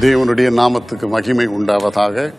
தேவனுடைய நாமத்துக்கு மகிமை உண்டாவதாக.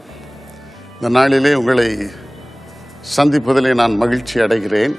இந்த நாளிலே உங்களை சந்திப்பதிலே நான் மகிழ்ச்சி அடைகிறேன்.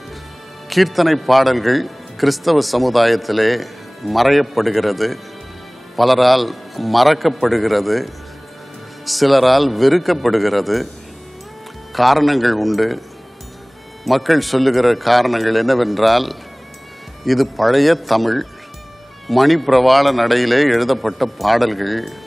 கீர்த்தனை பாடல்கள் கிறிஸ்தவ சமுதாயத்திலே மறையப்படுகிறது. பலரால் மறக்கப்படுகிறது. சிலரால் வெறுக்கப்படுகிறது. காரணங்கள் உண்டு. மக்கள் சொல்லுகிற காரணங்கள் என்னவென்றால் இது பழைய தமிழ் மணிப்பிரவாள நடையிலே எழுதப்பட்ட பாடல்கள்.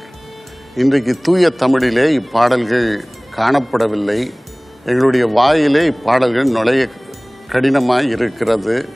இன்றைக்கு தூய தமிழிலே இப்பாடல்கள் காணப்படவில்லை. எங்களுடைய வாயிலே இப்பாடல்கள் நுழைய கடினமாக இருக்கிறது.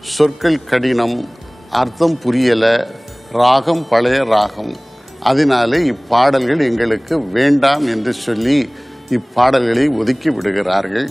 சொற்கள் கடினம் அர்த்தம் புரியலை ராகம் பழைய ராகம். அதனாலே இப்பாடல்கள் எங்களுக்கு வேண்டாம் என்று சொல்லி இப்பாடல்களை ஒதுக்கி விடுகிறார்கள்.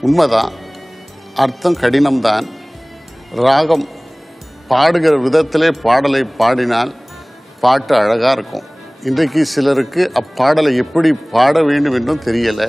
உண்மைதான் அர்த்தம் கடினம்தான். ராகம் பாடுகிற விதத்திலே பாடலை பாடினால் பாட்டு அழகாக இருக்கும். இன்றைக்கு சிலருக்கு அப்பாடலை எப்படி பாட வேண்டும் என்றும் தெரியலை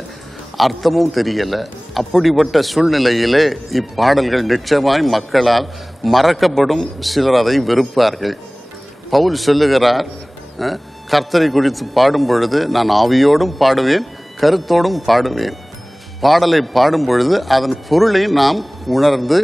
அர்த்தமும் தெரியலை. அப்படிப்பட்ட சூழ்நிலையிலே இப்பாடல்கள் நிச்சயமாய் மக்களால் மறக்கப்படும் சிலர் அதை வெறுப்பார்கள். பவுல் சொல்லுகிறார் கர்த்தரை குறித்து பாடும் பொழுது நான் ஆவியோடும் பாடுவேன் கருத்தோடும் பாடுவேன். பாடலை பாடும் பொழுது அதன் பொருளை நாம் உணர்ந்து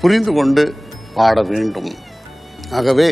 புரிந்து கொண்டு பாட வேண்டும். ஆகவே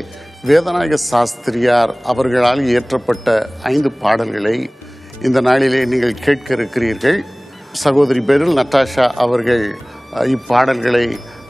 வேதநாயக சாஸ்திரியார் அவர்களால் இயற்றப்பட்ட ஐந்து பாடல்களை இந்த நாளிலே நீங்கள் கேட்க இருக்கிறீர்கள். சகோதரி பெரில் நட்டாஷா அவர்கள் இப்பாடல்களை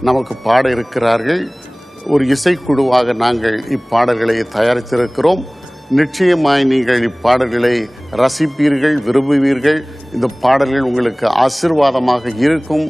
நமக்கு பாட இருக்கிறார்கள். ஒரு இசைக்குழுவாக நாங்கள் இப்பாடல்களை தயாரித்திருக்கிறோம். நிச்சயமாய் நீங்கள் இப்பாடல்களை ரசிப்பீர்கள் விரும்புவீர்கள். இந்த பாடல்கள் உங்களுக்கு ஆசீர்வாதமாக இருக்கும்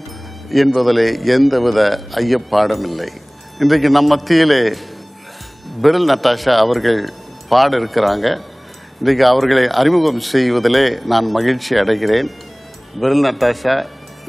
என்பதிலே எந்தவித ஐயப்பாடும் இல்லை. இன்றைக்கு நம் மத்தியிலே பெரில் நட்டாஷா அவர்கள் பாட இருக்கிறாங்க இன்றைக்கு அவர்களை அறிமுகம் செய்வதிலே நான் மகிழ்ச்சி அடைகிறேன். பெரில் நட்டாஷா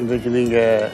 இன்றைக்கு நீங்கள்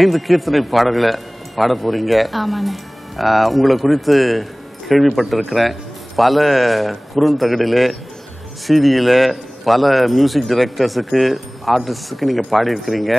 ஐந்து கீர்த்தனை பாடல்களை பாட போகிறீங்க உங்களை குறித்து கேள்விப்பட்டிருக்கிறேன். பல குறுந்தகடிலே சிடியில் பல மியூசிக் டைரக்டர்ஸுக்கு ஆர்டிஸ்டுக்கு நீங்கள் பாடியிருக்கிறீங்க.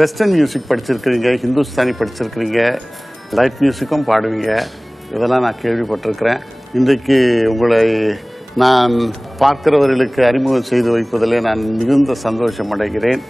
வெஸ்டர்ன் மியூசிக் படிச்சிருக்கிறீங்க ஹிந்துஸ்தானி படிச்சிருக்கிறீங்க லைட் மியூசிக்கும் பாடுவீங்க. இதெல்லாம் நான் கேள்விப்பட்டிருக்கிறேன். இன்றைக்கு உங்களை நான் பார்க்கிறவர்களுக்கு அறிமுகம் செய்து வைப்பதிலே நான் மிகுந்த சந்தோஷம் அடைகிறேன்.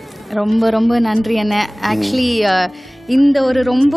ரொம்ப ரொம்ப நன்றி அண்ணே. ஆக்சுவலி இந்த ஒரு ரொம்ப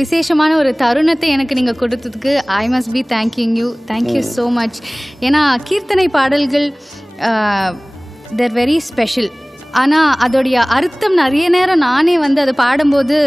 விசேஷமான ஒரு தருணத்தை எனக்கு நீங்கள் கொடுத்ததுக்கு I must be thanking you thank you so much ஏன்னா கீர்த்தனை பாடல்கள் தேர் வெரி ஸ்பெஷல் ஆனால் அதோடைய அர்த்தம் நிறைய நேரம் நானே வந்து அதை பாடும்போது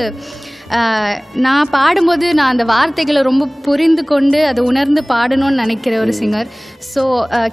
நான் பாடும்போது நான் அந்த வார்த்தைகளை ரொம்ப புரிந்து கொண்டு அதை உணர்ந்து பாடணும்னு நினைக்கிற ஒரு சிங்கர். ஸோ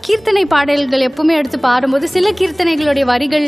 கீர்த்தனை பாடல்கள் எப்பவுமே எடுத்து பாடும்போது சில கீர்த்தனைகளுடைய வரிகள்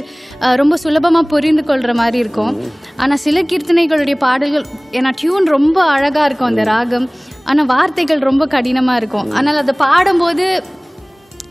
ரொம்ப சுலபமாக புரிந்து கொள்கிற மாதிரி இருக்கும். ஆனால் சில கீர்த்தனைகளுடைய பாடல்கள் ஏன்னா டியூன் ரொம்ப அழகாக இருக்கும் அந்த ராகம். ஆனால் வார்த்தைகள் ரொம்ப கடினமாக இருக்கும். ஆனால் அதை பாடும்போது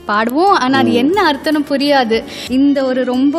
பாடுவோம். ஆனால் அது என்ன அர்த்தம்னு புரியாது. இந்த ஒரு ரொம்ப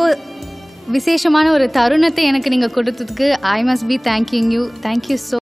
விசேஷமான ஒரு தருணத்தை எனக்கு நீங்கள் கொடுத்ததுக்கு I must be thanking you thank you so